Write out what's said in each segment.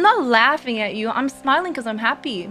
I'm not laughing at you. I'm smiling because I'm happy.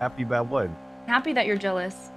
Happy about what? Happy that you're jealous.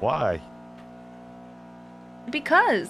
Why? Because.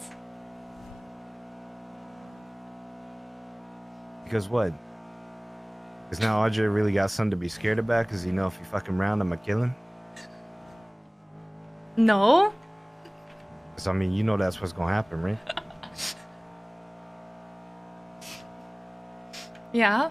Because what? Because now Audrey really got something to be scared about because you know if you fucking round, I'm a killing? No. Because, I mean, you know that's what's going to happen, right? Yeah.